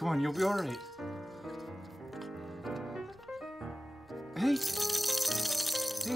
Come on, you'll be alright. Hey! Hey,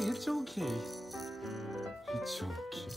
it's okay. It's okay.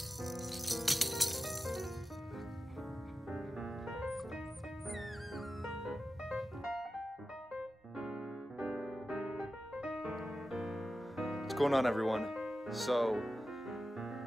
What's going on, everyone? So,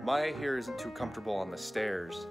Maya here isn't too comfortable on the stairs,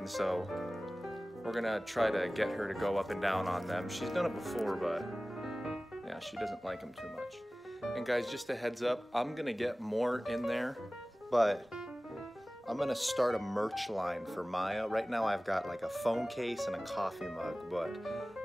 and so we're gonna try to get her to go up and down on them. She's done it before, but yeah, she doesn't like them too much. And guys, just a heads up, I'm gonna get more in there, but I'm gonna start a merch line for Maya. Right now, I've got like a phone case and a coffee mug, but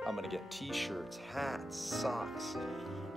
I'm gonna get t-shirts, hats, socks,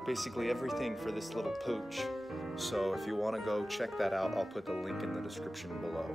basically everything for this little pooch. So if you want to go check that out, I'll put the link in the description below.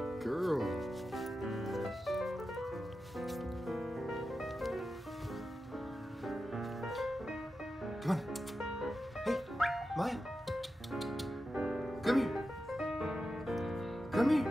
Come on. Hey, Maya. Come here. Come here.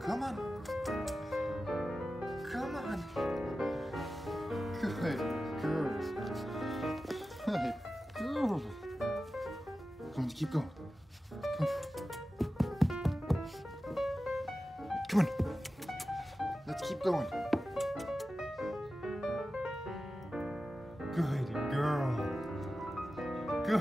Come on. Come on. Good girl. Good girl. Come on, keep going. Come on. Come on. Let's keep going.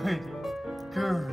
Good girl.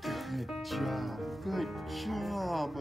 Good job. Good job.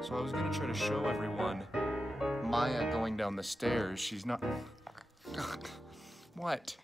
So I was gonna try to show everyone Maya going down the stairs. She's not. What?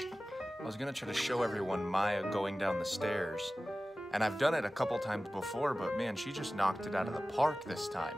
I was gonna try to show everyone Maya going down the stairs. And I've done it a couple times before, but man, she just knocked it out of the park this time.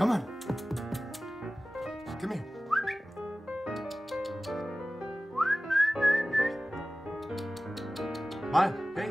Come on. Come here. Maya, hey.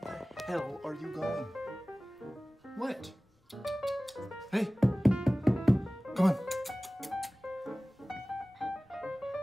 Where the hell are you going? What? Hey. Come on.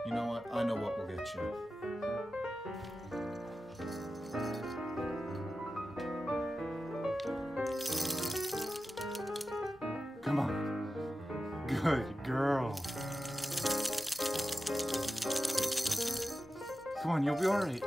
You know what? I know what will get you. Come on. Good girl. Come on, you'll be alright.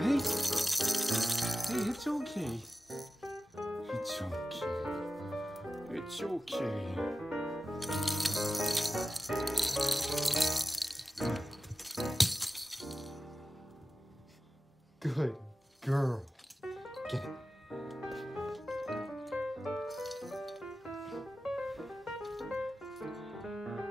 Hey. Hey, it's okay. It's okay. It's okay.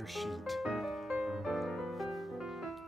entire sheet.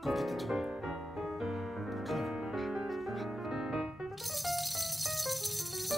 Go get the tool. Come.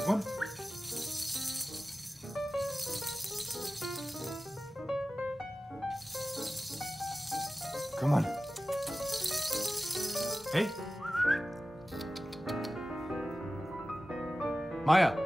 Come on. Come on. Hey. Maya.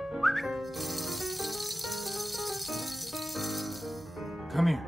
Come here.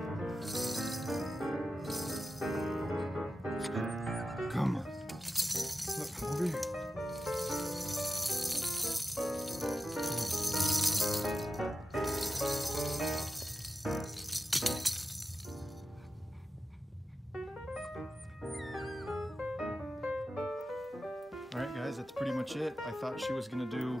Much it. I thought she was gonna do,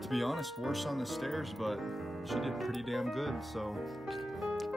to be honest, worse on the stairs, but she did pretty damn good. So,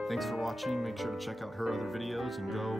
thanks for watching. Make sure to check out her other videos and go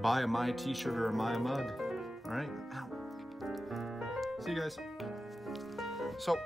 buy a Maya t-shirt or a Maya mug. All right, Ow. See you guys. So,